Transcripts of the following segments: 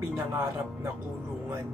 pinangarap na kulungan.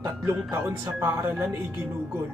Tatlong taon sa paaralan ay ginugol.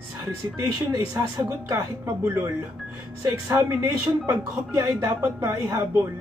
Sa recitation ay sasagot kahit mabulol. Sa examination, pagkopya ay dapat maihabol.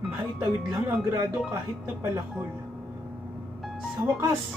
Maitawid lang ang grado kahit na palakol. Sa wakas,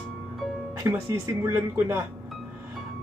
ay masisimulan ko na.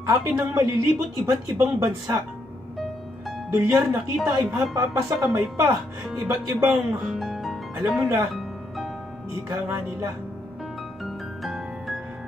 Akin ang malilibot iba't ibang bansa. Dolyar nakita ay mapapasa kamay pa. Iba't ibang, alam mo na, ika nga nila.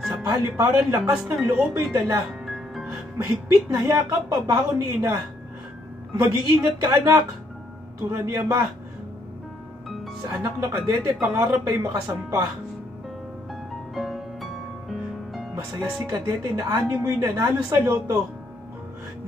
Sa paliparan lakas ng loob ay dala. Mahigpit na yakap pabaon ni ina. Mag-iingat ka anak, tura ni ama. Sa anak na kadete pangarap ay makasampa. Masaya si kadete na animoy nanalo sa loto.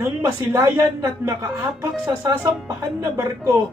Nang masilayan at makaapak sa sasampahan na barko.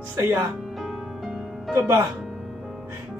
Saya, kaba,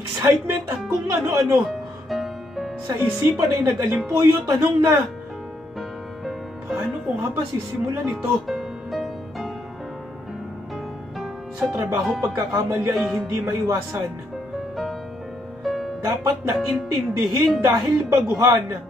excitement at kung ano-ano. Sa isipan ay nag-alimpuyo tanong na, paano ko nga ba sisimulan ito? Sa trabaho pagkakamali ay hindi maiwasan. Dapat na intindihin dahil baguhan.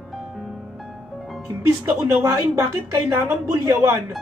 Imbis na unawain bakit kailangan bulyawan.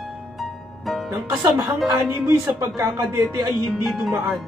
Nang kasamahang animoy sa pagkakadete ay hindi dumaan.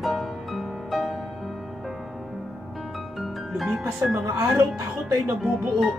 Lumipas sa mga araw, takot ay nabubuo.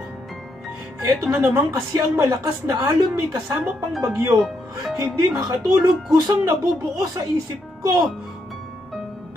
Eto na naman kasi ang malakas na alon may kasama pang bagyo. Hindi makatulog, kusang nabubuo sa isip ko.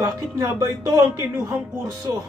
Bakit nga ba ito ang kinuhang kurso?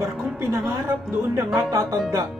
Sa barkong pinangarap doon na nga tatanda.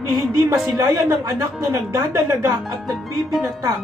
Ni hindi masilayan ng anak na nagdadalaga at nagbibinata.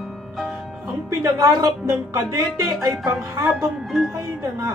Ang pinangarap ng kadete ay panghabang buhay na nga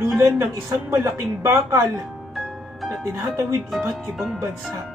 lulan ng isang malaking bakal na tinatawid iba't ibang bansa.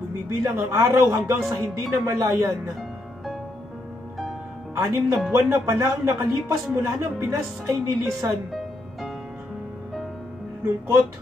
Bumibilang ang araw hanggang sa hindi na malayan. Anim na buwan na pala ang nakalipas mula ng Pinas ay nilisan. Lungkot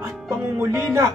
at pangungulila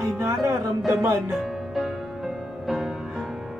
ay nararamdaman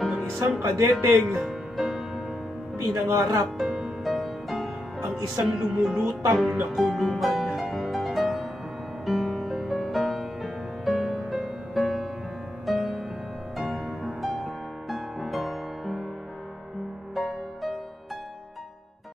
ng isang kadeteng pinangarap ang isang lumulutang na kulungan.